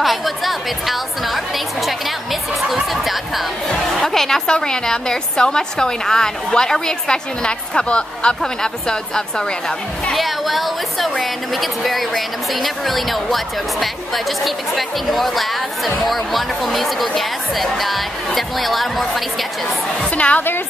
Hey, what's up? It's Allisyn Arm. Thanks for checking out MissExclusive.com. Okay, now So Random, there's so much going on. What are we expecting in the next couple upcoming episodes of So Random? Yeah, well, with So Random, it gets very random, so you never really know what to expect, but just keep expecting more laughs and more wonderful musical guests and uh, definitely a lot of more funny sketches. So now there's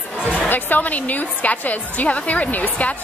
like so many new sketches. Do you have a favorite new sketch?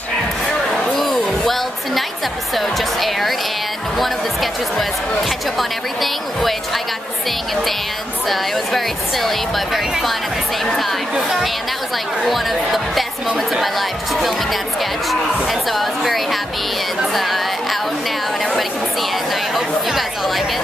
Ooh, well, tonight's episode just aired, and one of the sketches was Ketchup on Everything, which I got to sing and dance. Uh, it was very silly, but very fun at the same time. And that was like one of the best moments of my life, just filming that sketch. And so I was very happy it's uh, out now and everybody can see it. And I hope you guys all like it.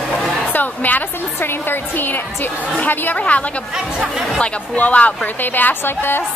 So Madison's turning 13. Do, have you ever had like a like a blowout birthday bash like this?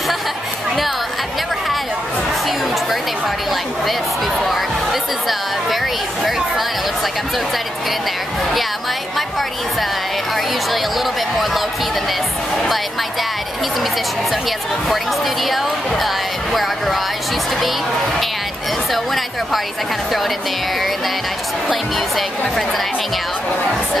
no, I've never had a huge birthday party like this before. This is uh, very, very fun. It looks like I'm so excited to get in there. Yeah, my, my parties uh, are usually a little bit more low-key than this, but my dad, he's a musician, so he has a recording studio uh, where our garage used to be, and so when I throw parties, I kind of throw it in there, and then I just play music, my friends and I hang out, so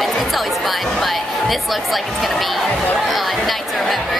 it's, it's always fun, but this looks like it's going to be a uh, night to remember.